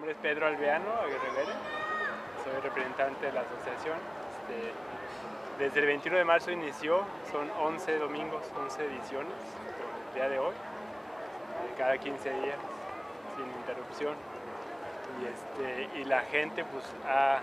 Pérez, soy representante de la asociación. Este, desde el 21 de marzo inició, son 11 domingos, 11 ediciones, el día de hoy, cada 15 días, sin interrupción. Y, este, y la gente pues ha,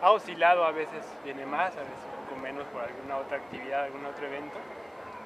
ha oscilado, a veces viene más, a veces un poco menos por alguna otra actividad, algún otro evento,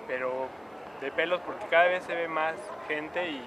pero de pelos porque cada vez se ve más gente y,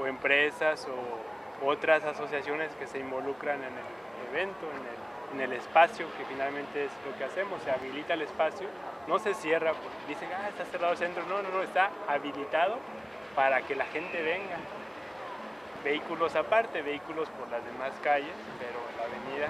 o empresas o otras asociaciones que se involucran en el evento, en el, en el espacio, que finalmente es lo que hacemos, se habilita el espacio, no se cierra, porque dicen, ah, está cerrado el centro, no, no, no, está habilitado para que la gente venga. Vehículos aparte, vehículos por las demás calles, pero en la avenida,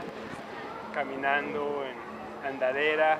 caminando, en andadera,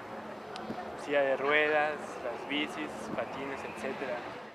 silla de ruedas, las bicis, patines, etc.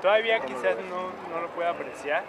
Todavía quizás no, no lo pueda apreciar.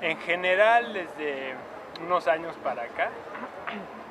En general, desde unos años para acá,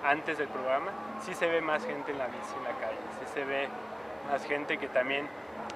antes del programa, sí se ve más gente en la bici en la calle, sí se ve más gente que también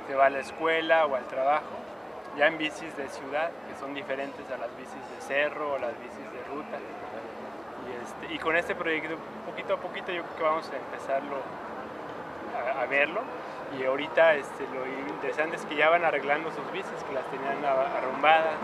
se va a la escuela o al trabajo, ya en bicis de ciudad, que son diferentes a las bicis de cerro o las bicis de ruta. Y, este, y con este proyecto, poquito a poquito, yo creo que vamos a empezarlo a, a verlo. Y ahorita este, lo interesante es que ya van arreglando sus bicis, que las tenían arrumbadas,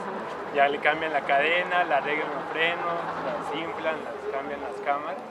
ya le cambian la cadena, la arreglan los frenos, las inflan, las cambian las cámaras,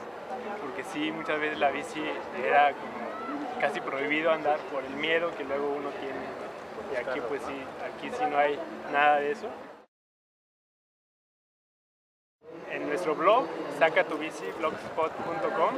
porque sí, muchas veces la bici era como casi prohibido andar por el miedo que luego uno tiene. Y aquí pues sí, aquí sí no hay nada de eso. En nuestro blog, sacatubici.blogspot.com,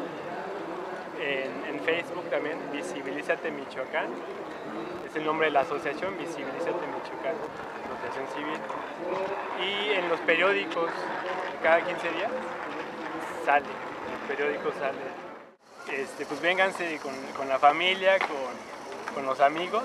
en, Facebook también, Visibilízate Michoacán, es el nombre de la asociación, Visibilízate Michoacán, Asociación Civil. Y en los periódicos, cada 15 días, sale, el periódico sale. Este, pues vénganse con, con la familia, con, con los amigos.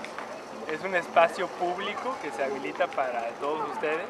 Es un espacio público que se habilita para todos ustedes,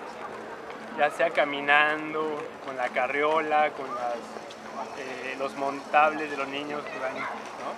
ya sea caminando, con la carriola, con las eh, los montables de los niños que van, ¿no?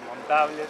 Los montables,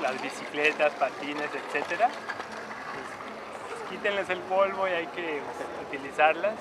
las bicicletas, patines, etc. Pues, quítenles el polvo y hay que utilizarlas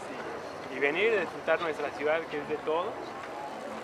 y, venir a disfrutar nuestra ciudad que es de todos.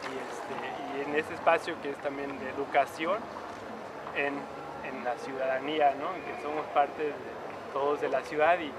Y, este, en ese espacio que es también de educación en, en la ciudadanía, ¿no? que somos parte de todos de la ciudad y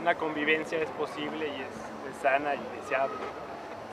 una convivencia es posible y es sana y deseable.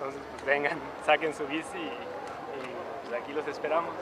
Entonces, pues vengan, saquen su bici y, y pues aquí los esperamos.